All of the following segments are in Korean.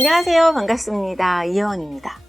안녕하세요. 반갑습니다. 이혜원입니다.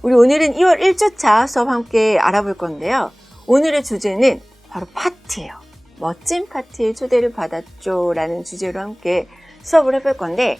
우리 오늘은 2월 1주차 수업 함께 알아볼 건데요. 오늘의 주제는 바로 파티예요. 멋진 파티에 초대를 받았죠. 라는 주제로 함께 수업을 해볼 건데,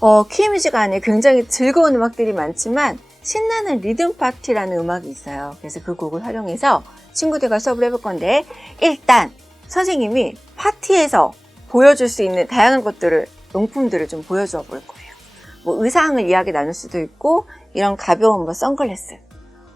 어, 퀴뮤직 안에 굉장히 즐거운 음악들이 많지만, 신나는 리듬 파티라는 음악이 있어요. 그래서 그 곡을 활용해서 친구들과 수업을 해볼 건데, 일단 선생님이 파티에서 보여줄 수 있는 다양한 것들을, 용품들을 좀 보여줘 볼 거예요. 뭐 의상을 이야기 나눌 수도 있고, 이런 가벼운 뭐 선글라스,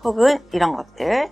혹은 이런 것들.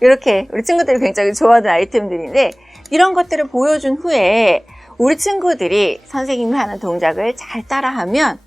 이렇게 우리 친구들이 굉장히 좋아하는 아이템들인데, 이런 것들을 보여준 후에 우리 친구들이 선생님이 하는 동작을 잘 따라하면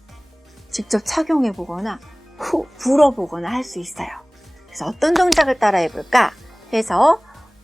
직접 착용해 보거나 후 불어 보거나 할 수 있어요. 그래서 어떤 동작을 따라해 볼까 해서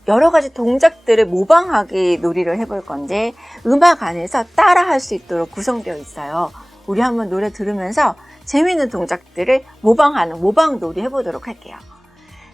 여러 가지 동작들을 모방하기 놀이를 해볼 건데 음악 안에서 따라 할 수 있도록 구성되어 있어요. 우리 한번 노래 들으면서 재미있는 동작들을 모방하는 모방 놀이 해보도록 할게요.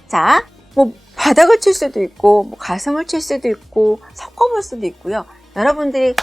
자, 뭐 바닥을 칠 수도 있고 뭐 가슴을 칠 수도 있고 섞어볼 수도 있고요. 여러분들이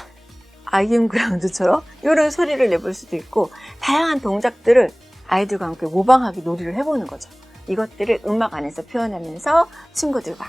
아이엠 그라운드처럼 이런 소리를 내볼 수도 있고 다양한 동작들을 아이들과 함께 모방하기 놀이를 해보는 거죠. 이것들을 음악 안에서 표현하면서 친구들과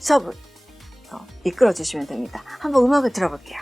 수업을 어, 이끌어 주시면 됩니다. 한번 음악을 들어볼게요.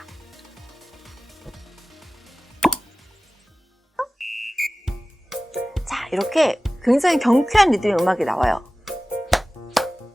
자, 이렇게 굉장히 경쾌한 리듬의 음악이 나와요.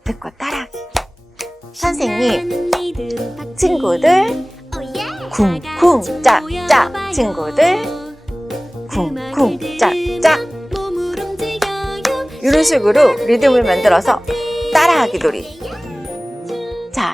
듣고 따라하기. 선생님, 친구들, 쿵쿵 짝짝 친구들 쿵쿵 짝짝 이런 식으로 리듬을 만들어서 따라하기 놀이 자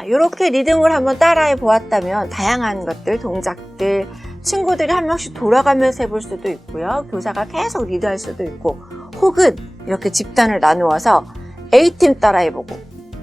이렇게 리듬을 한번 따라해 보았다면 다양한 것들 동작들 친구들이 한 명씩 돌아가면서 해볼 수도 있고요 교사가 계속 리드할 수도 있고 혹은 이렇게 집단을 나누어서 A팀 따라해보고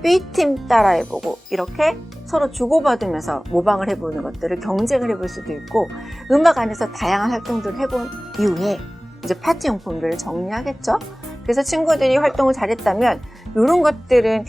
B팀 따라해보고 이렇게 서로 주고받으면서 모방을 해보는 것들을 경쟁을 해볼 수도 있고 음악 안에서 다양한 활동들을 해본 이후에 이제 파티 용품들을 정리하겠죠. 그래서 친구들이 활동을 잘했다면 이런 것들은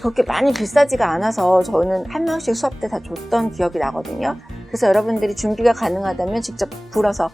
그렇게 많이 비싸지가 않아서 저는 한 명씩 수업 때 다 줬던 기억이 나거든요. 그래서 여러분들이 준비가 가능하다면 직접 불어서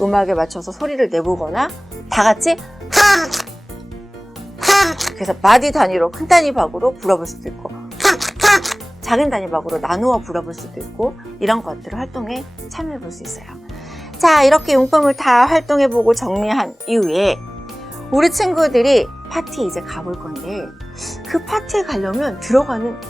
음악에 맞춰서 소리를 내보거나 다 같이 그래서 마디 단위로 큰 단위 박으로 불어볼 수도 있고 작은 단위 박으로 나누어 불어볼 수도 있고 이런 것들을 활동에 참여해 볼 수 있어요. 자 이렇게 용품을 다 활동해 보고 정리한 이후에 우리 친구들이 파티에 이제 가볼 건데 그 파티에 가려면 들어가는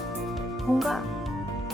뭔가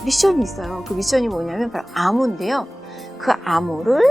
미션이 있어요. 그 미션이 뭐냐면 바로 암호인데요. 그 암호를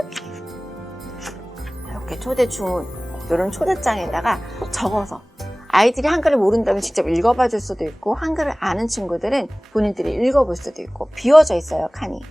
이렇게 초대 주문 이런 초대장에다가 적어서 아이들이 한글을 모른다면 직접 읽어봐 줄 수도 있고 한글을 아는 친구들은 본인들이 읽어볼 수도 있고 비워져 있어요 칸이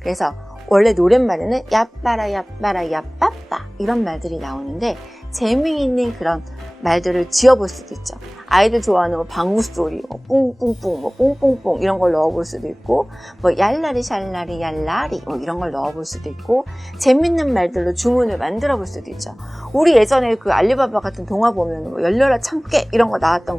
그래서 원래 노랫말에는 야빠라 야빠라 야빠빠 이런 말들이 나오는데 재미있는 그런 말들을 지어볼 수도 있죠. 아이들 좋아하는 뭐 방구 소리, 뭐 뿡뿡뿡, 뭐 뽕뽕뽕 이런 걸 넣어볼 수도 있고, 뭐 얄라리 샬라리 얄라리 뭐 이런 걸 넣어볼 수도 있고, 재밌는 말들로 주문을 만들어 볼 수도 있죠. 우리 예전에 그 알리바바 같은 동화 보면 뭐 열려라 참깨 이런 거 나왔던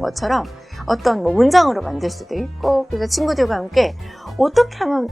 것처럼 어떤 뭐 문장으로 만들 수도 있고, 그래서 친구들과 함께 어떻게 하면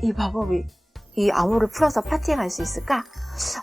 이 마법이 이 암호를 풀어서 파티에 갈수 있을까?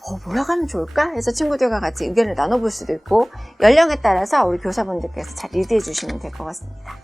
어, 뭐라고 하면 좋을까? 해서 친구들과 같이 의견을 나눠볼 수도 있고 연령에 따라서 우리 교사분들께서 잘 리드해 주시면 될 것 같습니다.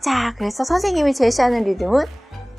자, 그래서 선생님이 제시하는 리듬은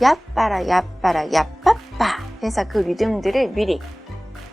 야빠라 야빠라 야빠빠 해서 그 리듬들을 미리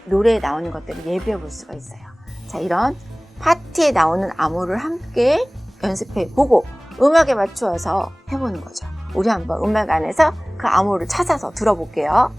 노래에 나오는 것들을 예비해 볼 수가 있어요. 자, 이런 파티에 나오는 암호를 함께 연습해 보고 음악에 맞추어서 해보는 거죠. 우리 한번 음악 안에서 그 암호를 찾아서 들어볼게요.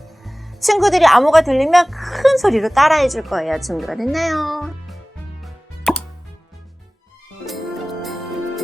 친구들이 암호가 들리면 큰 소리로 따라해 줄 거예요. 준비가 됐나요?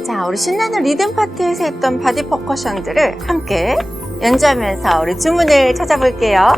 자, 우리 신나는 리듬 파티에서 했던 바디 퍼커션들을 함께 연주하면서 우리 주문을 찾아볼게요.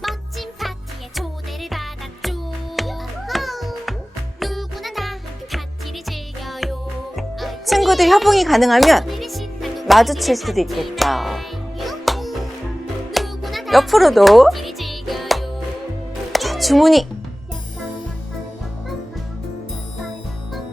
멋진 파티에 초대를 받았죠. 누구나 다 함께 파티를 즐겨요. 친구들 협응이 가능하면 마주칠 수도 있겠다. 옆으로도. 자, 주문이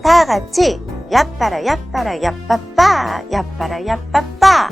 다 같이 야빠라 야빠라 야빠빠 야빠라 야빠빠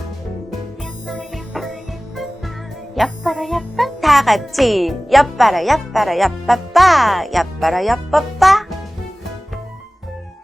야빠라 야빠빠 다 같이 엿바라 엿바라 엿빠빠 엿바라 엿빠빠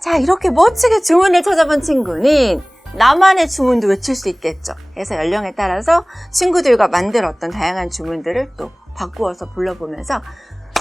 자 이렇게 멋지게 주문을 찾아본 친구는 나만의 주문도 외칠 수 있겠죠. 그래서 연령에 따라서 친구들과 만들었던 다양한 주문들을 또 바꾸어서 불러보면서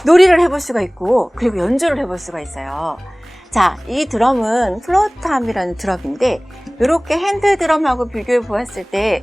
놀이를 해볼 수가 있고 그리고 연주를 해볼 수가 있어요. 자, 이 드럼은 플로트함이라는 드럼인데 이렇게 핸드 드럼하고 비교해 보았을 때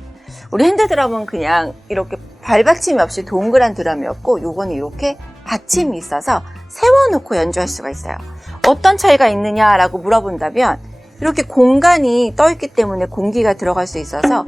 우리 핸드 드럼은 그냥 이렇게 발받침이 없이 동그란 드럼이었고 요거는 이렇게 받침이 있어서 세워놓고 연주할 수가 있어요. 어떤 차이가 있느냐라고 물어본다면 이렇게 공간이 떠 있기 때문에 공기가 들어갈 수 있어서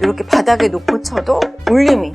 이렇게 바닥에 놓고 쳐도 울림이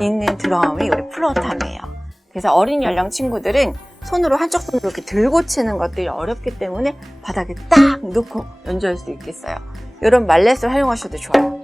있는 드럼이 우리 플로탐이에요. 그래서 어린 연령 친구들은 손으로 한쪽 손으로 이렇게 들고 치는 것들이 어렵기 때문에 바닥에 딱 놓고 연주할 수 있겠어요. 이런 말렛을 활용하셔도 좋아요.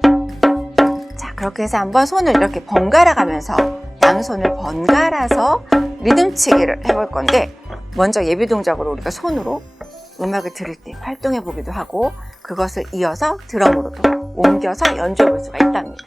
자, 그렇게 해서 한번 손을 이렇게 번갈아 가면서 양손을 번갈아서 리듬치기를 해볼 건데 먼저 예비 동작으로 우리가 손으로 음악을 들을 때 활동해 보기도 하고 그것을 이어서 드럼으로도 옮겨서 연주해 볼 수가 있답니다.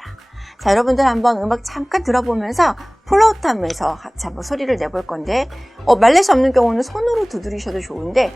자, 여러분들 한번 음악 잠깐 들어보면서 플로우탐에서 같이 한번 소리를 내볼 건데 어, 말렛이 없는 경우는 손으로 두드리셔도 좋은데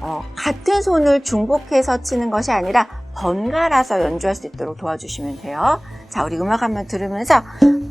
어, 같은 손을 중복해서 치는 것이 아니라 번갈아서 연주할 수 있도록 도와주시면 돼요. 자, 우리 음악 한번 들으면서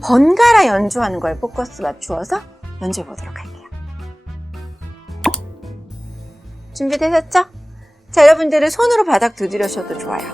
번갈아 연주하는 거에 포커스 맞추어서 연주해 보도록 할게요. 준비되셨죠? 자, 여러분들은 손으로 바닥 두드려셔도 좋아요.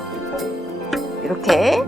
이렇게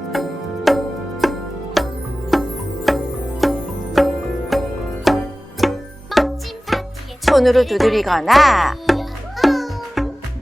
손으로 두드리거나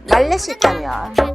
말렛이 있다면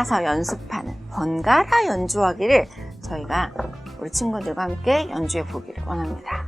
번갈아서 연습하는 번갈아 연주하기를 저희가 우리 친구들과 함께 연주해 보기를 원합니다.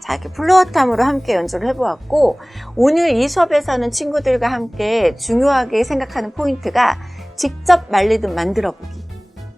자, 이렇게 플로어탐으로 함께 연주를 해보았고, 오늘 이 수업에서는 친구들과 함께 중요하게 생각하는 포인트가 직접 말리든 만들어 보기.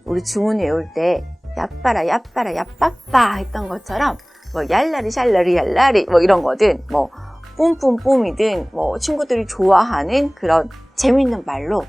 우리 주문 외울 때, 야빠라, 야빠라, 야빠빠 했던 것처럼, 뭐, 얄라리, 샬라리, 얄라리, 뭐 이런 거든, 뭐, 뿜뿜뿜이든, 뭐, 친구들이 좋아하는 그런 재밌는 말로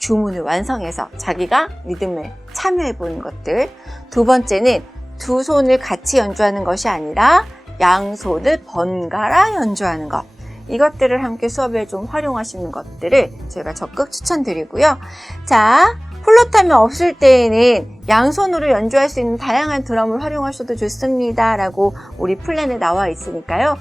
주문을 완성해서 자기가 리듬에 참여해 보는 것들. 두 번째는 두 손을 같이 연주하는 것이 아니라 양손을 번갈아 연주하는 것. 이것들을 함께 수업에 좀 활용하시는 것들을 제가 적극 추천드리고요. 자, 플로타면 없을 때에는 양손으로 연주할 수 있는 다양한 드럼을 활용하셔도 좋습니다. 라고 우리 플랜에 나와 있으니까요.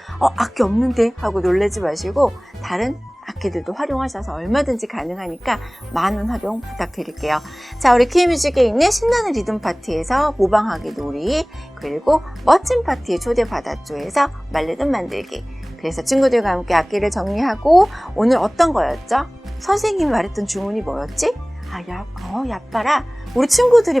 어, 악기 없는데? 하고 놀라지 마시고 다른 악기들도 활용하셔서 얼마든지 가능하니까 많은 활용 부탁드릴게요. 자, 우리 K뮤직에 있는 신나는 리듬 파티에서 모방하기 놀이, 그리고 멋진 파티에 초대받았죠에서 말리듬 만들기. 그래서 친구들과 함께 악기를 정리하고 오늘 어떤 거였죠? 선생님이 말했던 주문이 뭐였지? 아, 야, 어, 야빠라. 우리 친구들이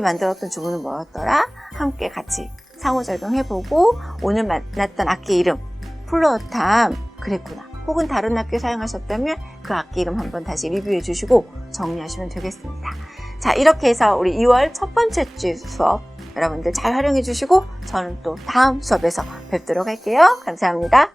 만들었던 주문은 뭐였더라? 함께 같이 상호작용해보고 오늘 만났던 악기 이름 플로탐 그랬구나. 혹은 다른 악기 사용하셨다면 그 악기 이름 한번 다시 리뷰해 주시고 정리하시면 되겠습니다. 자, 이렇게 해서 우리 2월 첫 번째 주 수업 여러분들 잘 활용해 주시고 저는 또 다음 수업에서 뵙도록 할게요. 감사합니다.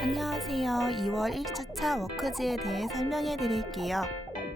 안녕하세요. 2월 1주차 워크지에 대해 설명해 드릴게요.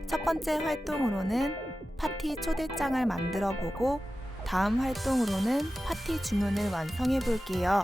첫 번째 활동으로는 파티 초대장을 만들어 보고 다음 활동으로는 파티 주문을 완성해 볼게요.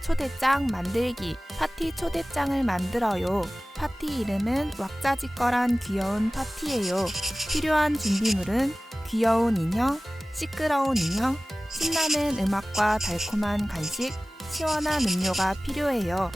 초대장 만들기. 파티 초대장을 만들어요. 파티 이름은 왁자지껄한 귀여운 파티예요. 필요한 준비물은 귀여운 인형, 시끄러운 인형, 신나는 음악과 달콤한 간식, 시원한 음료가 필요해요.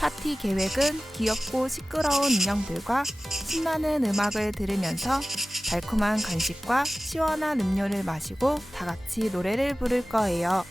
파티 계획은 귀엽고 시끄러운 인형들과 신나는 음악을 들으면서 달콤한 간식과 시원한 음료를 마시고 다 같이 노래를 부를 거예요.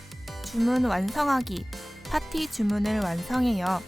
주문 완성하기. 파티 주문을 완성해요.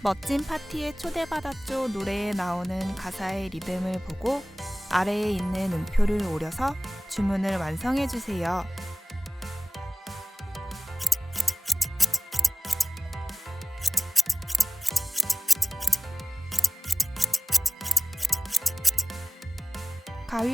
멋진 파티에 초대받았죠 노래에 나오는 가사의 리듬을 보고 아래에 있는 음표를 오려서 주문을 완성해 주세요.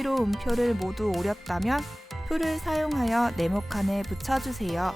가위로 음표를 모두 오렸다면 표를 사용하여 네모칸에 붙여주세요.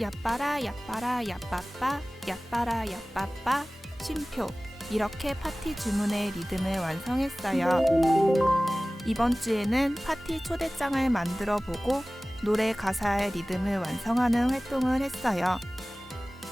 야빠라 야빠라 야빠빠 야빠라 야빠빠 쉼표 이렇게 파티 주문의 리듬을 완성했어요. 이번 주에는 파티 초대장을 만들어 보고 노래 가사의 리듬을 완성하는 활동을 했어요.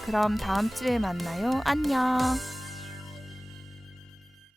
그럼 다음 주에 만나요. 안녕.